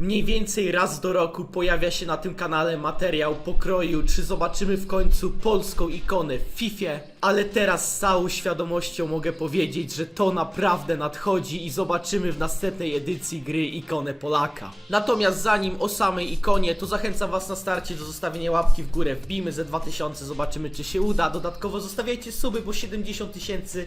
Mniej więcej raz do roku pojawia się na tym kanale materiał pokroju, czy zobaczymy w końcu polską ikonę w FIFA, ale teraz z całą świadomością mogę powiedzieć, że to naprawdę nadchodzi i zobaczymy w następnej edycji gry ikonę Polaka. Natomiast zanim o samej ikonie, to zachęcam was na starcie do zostawienia łapki w górę, wbijmy ze 2000, zobaczymy czy się uda. Dodatkowo zostawiajcie suby, bo 70 tysięcy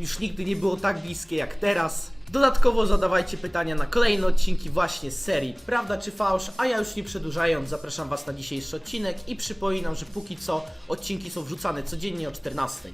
już nigdy nie było tak bliskie jak teraz. Dodatkowo zadawajcie pytania na kolejne odcinki właśnie z serii Prawda czy Fałsz, a ja już nie przedłużając zapraszam Was na dzisiejszy odcinek i przypominam, że póki co odcinki są wrzucane codziennie o 14.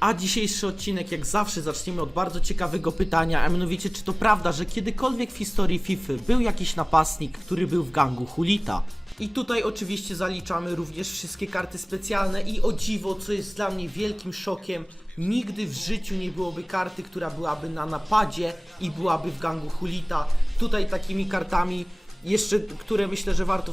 A dzisiejszy odcinek jak zawsze zaczniemy od bardzo ciekawego pytania, a mianowicie czy to prawda, że kiedykolwiek w historii FIFA był jakiś napastnik, który był w gangu Hulita? I tutaj oczywiście zaliczamy również wszystkie karty specjalne i o dziwo, co jest dla mnie wielkim szokiem, nigdy w życiu nie byłoby karty, która byłaby na napadzie i byłaby w gangu Hulita. Tutaj takimi kartami jeszcze, które myślę, że warto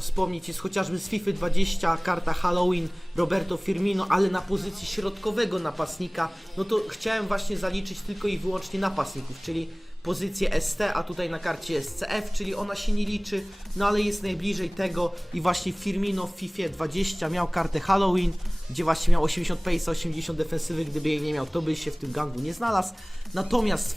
wspomnieć, jest chociażby z FIFA 20 karta Halloween Roberto Firmino, ale na pozycji środkowego napastnika, no to chciałem właśnie zaliczyć tylko i wyłącznie napastników, czyli pozycję ST, a tutaj na karcie SCF, czyli ona się nie liczy, no ale jest najbliżej tego i właśnie Firmino w FIFA 20 miał kartę Halloween, gdzie właśnie miał 80 pace, 80 defensywy, gdyby jej nie miał, to by się w tym gangu nie znalazł. Natomiast w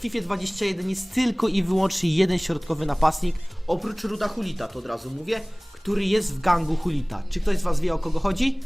FIFA 21 jest tylko i wyłącznie jeden środkowy napastnik, oprócz Ruda Hulita, to od razu mówię, który jest w gangu Hulita. Czy ktoś z Was wie o kogo chodzi?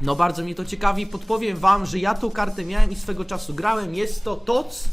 No bardzo mnie to ciekawi, podpowiem wam, że ja tą kartę miałem i swego czasu grałem, jest to TOC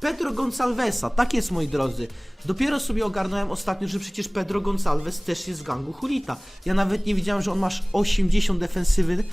Pedro Gonçalvesa, tak jest moi drodzy. Dopiero sobie ogarnąłem ostatnio, że przecież Pedro Gonçalves też jest w gangu Hulita. Ja nawet nie wiedziałem, że on ma 80 defensywy,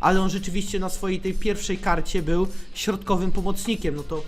ale on rzeczywiście na swojej tej pierwszej karcie był środkowym pomocnikiem, no to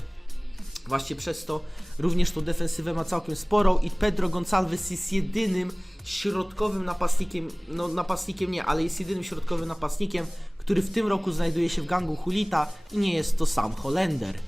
Właśnie przez to również tą defensywę ma całkiem sporą i Pedro Gonçalves jest jedynym środkowym napastnikiem, no napastnikiem nie, ale jest jedynym środkowym napastnikiem, który w tym roku znajduje się w gangu Hulita i nie jest to sam Holender.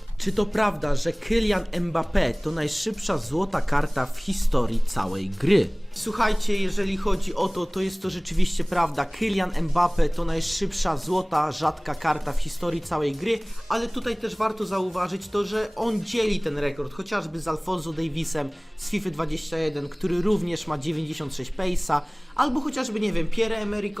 Czy to prawda, że Kylian Mbappé to najszybsza złota karta w historii całej gry? Słuchajcie, jeżeli chodzi o to, to jest to rzeczywiście prawda. Kylian Mbappé to najszybsza złota, rzadka karta w historii całej gry, ale tutaj też warto zauważyć to, że on dzieli ten rekord, chociażby z Alfonso Davisem z FIFA 21, który również ma 96 pace'a, albo chociażby, nie wiem, Pierre-Emerick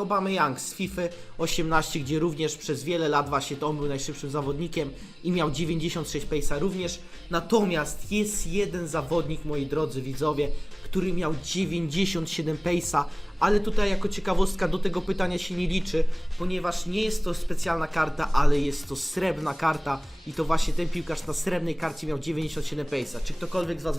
Aubameyang z FIFA 18, gdzie również przez wiele lat właśnie to on był najszybszym zawodnikiem i miał 96 pace'a również. Natomiast jest jeden zawodnik, moi drodzy widzowie, który miał 97 pace'a, ale tutaj jako ciekawostka do tego pytania się nie liczy, ponieważ nie jest to specjalna karta, ale jest to srebrna karta i to właśnie ten piłkarz na srebrnej karcie miał 97 pace'a. Czy ktokolwiek z Was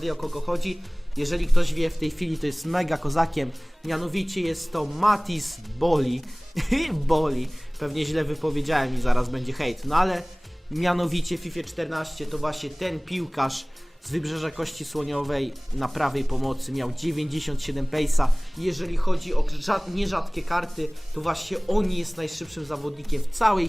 wie o kogo chodzi? Jeżeli ktoś wie w tej chwili, to jest mega kozakiem, mianowicie jest to Matis Boli. Boli, pewnie źle wypowiedziałem i zaraz będzie hejt, no ale mianowicie w FIFA 14 to właśnie ten piłkarz z Wybrzeża Kości Słoniowej na prawej pomocy miał 97 pace'a. Jeżeli chodzi o rzad, nierzadkie karty, to właśnie on jest najszybszym zawodnikiem w całej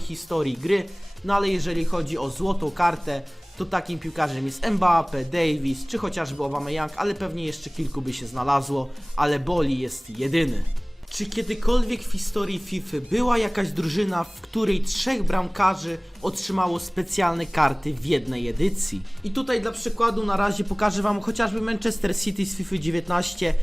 historii gry. No ale jeżeli chodzi o złotą kartę, to takim piłkarzem jest Mbappe, Davis, czy chociażby Aubameyang, ale pewnie jeszcze kilku by się znalazło, ale Boli jest jedyny. Czy kiedykolwiek w historii FIFA była jakaś drużyna, w której trzech bramkarzy otrzymało specjalne karty w jednej edycji? I tutaj dla przykładu na razie pokażę Wam chociażby Manchester City z FIFA 19,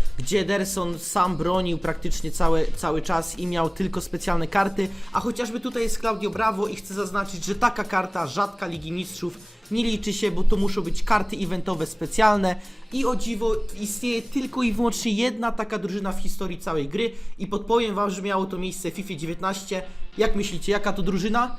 gdzie Ederson sam bronił praktycznie cały, cały czas i miał tylko specjalne karty, a chociażby tutaj jest Claudio Bravo i chcę zaznaczyć, że taka karta rzadka Ligi Mistrzów nie liczy się, bo to muszą być karty eventowe specjalne i o dziwo istnieje tylko i wyłącznie jedna taka drużyna w historii całej gry i podpowiem wam, że miało to miejsce w FIFA 19. Jak myślicie, jaka to drużyna?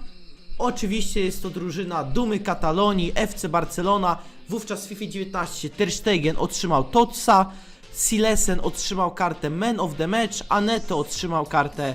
Oczywiście jest to drużyna Dumy Katalonii, FC Barcelona. Wówczas w FIFA 19 Ter Stegen otrzymał Totsa, Silesen otrzymał kartę Man of the Match, a Neto otrzymał kartę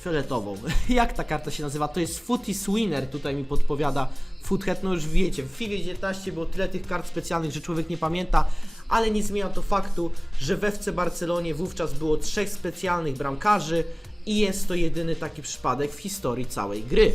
fioletową. Jak ta karta się nazywa? To jest Footis Winner, tutaj mi podpowiada Foothead, no już wiecie, w FIFA 19 było tyle tych kart specjalnych, że człowiek nie pamięta, ale nie zmienia to faktu, że w FC Barcelonie wówczas było trzech specjalnych bramkarzy i jest to jedyny taki przypadek w historii całej gry.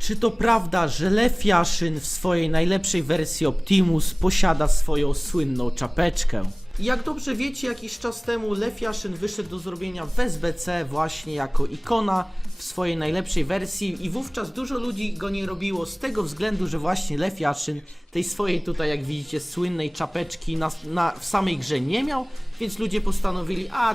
Czy to prawda, że Lew Yashin w swojej najlepszej wersji Optimus posiada swoją słynną czapeczkę? Jak dobrze wiecie, jakiś czas temu Lew Yashin wyszedł do zrobienia w SBC właśnie jako ikona w swojej najlepszej wersji i wówczas dużo ludzi go nie robiło z tego względu, że właśnie Lew Jaszyn tej swojej tutaj, jak widzicie, słynnej czapeczki na, na, w samej grze nie miał, więc ludzie postanowili, a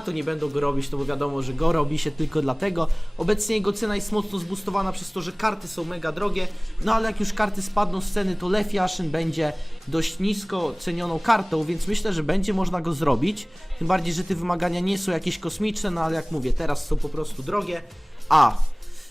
to nie będą go robić, no bo wiadomo, że go robi się tylko dlatego. Obecnie jego cena jest mocno zbustowana przez to, że karty są mega drogie, no ale jak już karty spadną z ceny, to Lew Jaszyn będzie dość nisko cenioną kartą, więc myślę, że będzie można go zrobić. Tym bardziej, że te wymagania nie są jakieś kosmiczne, no ale jak mówię, teraz są po prostu drogie. A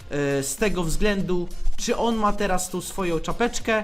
e, z tego względu, czy on ma teraz tą swoją czapeczkę?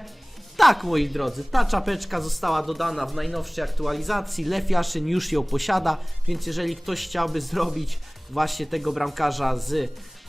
Tak, moi drodzy, ta czapeczka została dodana w najnowszej aktualizacji. Lew Jaszyn już ją posiada, więc jeżeli ktoś chciałby zrobić właśnie tego bramkarza z,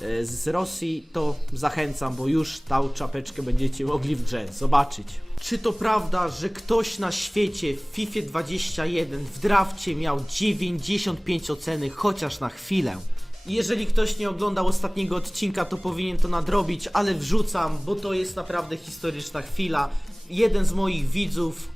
e, z Rosji, to zachęcam, bo już tą czapeczkę będziecie mogli w grze zobaczyć. Czy to prawda, że ktoś na świecie w FIFA 21 w drafcie miał 95 oceny chociaż na chwilę? Jeżeli ktoś nie oglądał ostatniego odcinka, to powinien to nadrobić, ale wrzucam, bo to jest naprawdę historyczna chwila. Jeden z moich widzów,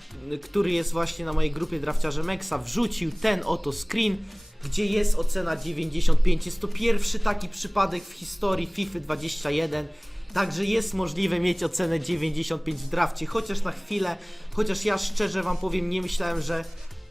który jest właśnie na mojej grupie Drafciarze Mexa, wrzucił ten oto screen, gdzie jest ocena 95. Jest to pierwszy taki przypadek w historii FIFA 21. Także jest możliwe mieć ocenę 95 w drafcie, chociaż na chwilę, chociaż ja szczerze wam powiem, nie myślałem, że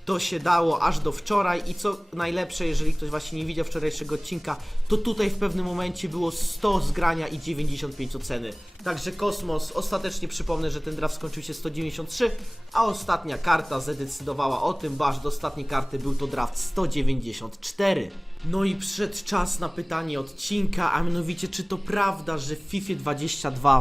to się dało aż do wczoraj i co najlepsze, jeżeli ktoś właśnie nie widział wczorajszego odcinka, to tutaj w pewnym momencie było 100 zgrania i 95 oceny. Także Kosmos, ostatecznie przypomnę, że ten draft skończył się 193, a ostatnia karta zadecydowała o tym, bo aż do ostatniej karty był to draft 194. No i przyszedł czas na pytanie odcinka, a mianowicie czy to prawda, że w FIFA 22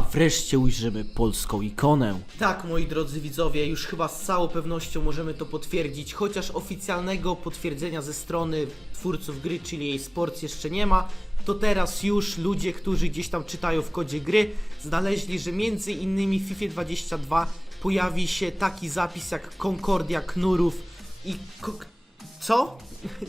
wreszcie ujrzymy polską ikonę? Tak, moi drodzy widzowie, już chyba z całą pewnością możemy to potwierdzić, chociaż oficjalnego potwierdzenia ze strony twórców gry, czyli jej Sports jeszcze nie ma, to teraz już ludzie, którzy gdzieś tam czytają w kodzie gry, znaleźli, że między innymi w FIFA 22 pojawi się taki zapis jak Concordia Knurów i... Co?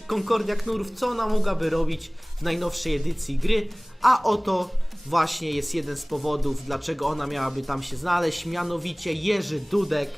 Concordia Knurów, co ona mogłaby robić w najnowszej edycji gry? A oto właśnie jest jeden z powodów, dlaczego ona miałaby tam się znaleźć, mianowicie Jerzy Dudek,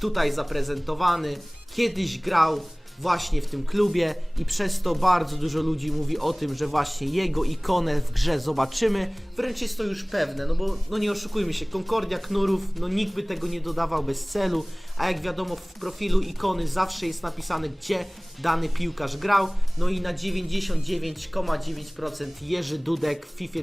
tutaj zaprezentowany, kiedyś grał właśnie w tym klubie i przez to bardzo dużo ludzi mówi o tym, że właśnie jego ikonę w grze zobaczymy. Wręcz jest to już pewne, no bo no nie oszukujmy się, Concordia Knurów, no nikt by tego nie dodawał bez celu, a jak wiadomo w profilu ikony zawsze jest napisane gdzie dany piłkarz grał, no i na 99,9% Jerzy Dudek w FIFA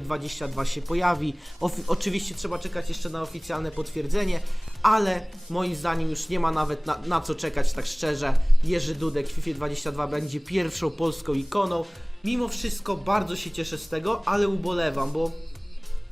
22 się pojawi. Ofi- oczywiście trzeba czekać jeszcze na oficjalne potwierdzenie, ale moim zdaniem już nie ma nawet na, na co czekać tak szczerze. Jerzy Dudek w FIFA 22 będzie pierwszą polską ikoną. Mimo wszystko bardzo się cieszę z tego, ale ubolewam, bo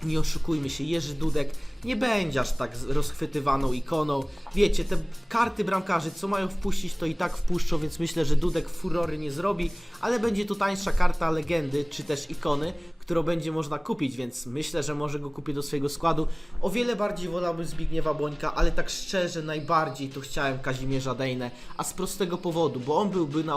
nie oszukujmy się, Jerzy Dudek nie będzie aż tak rozchwytywaną ikoną. Wiecie, te karty bramkarzy, co mają wpuścić, to i tak wpuszczą, więc myślę, że Dudek furory nie zrobi, ale będzie to tańsza karta legendy, czy też ikony, którą będzie można kupić, więc myślę, że może go kupię do swojego składu. O wiele bardziej wolałbym Zbigniewa Bońka, ale tak szczerze najbardziej to chciałem Kazimierza Dejnę, a z prostego powodu, bo on byłby na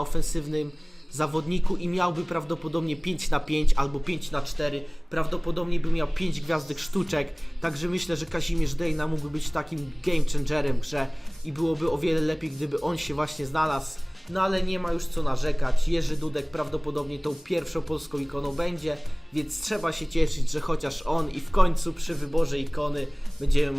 ofensywnym zawodniku i miałby prawdopodobnie 5 na 5 albo 5 na 4. Prawdopodobnie by miał 5 gwiazdek sztuczek. Także myślę, że Kazimierz Dejna mógłby być takim game changerem grze i byłoby o wiele lepiej, gdyby on się właśnie znalazł. No ale nie ma już co narzekać. Jerzy Dudek prawdopodobnie tą pierwszą polską ikoną będzie, więc trzeba się cieszyć, że chociaż on i w końcu przy wyborze ikony będziemy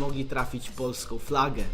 mogli trafić polską flagę.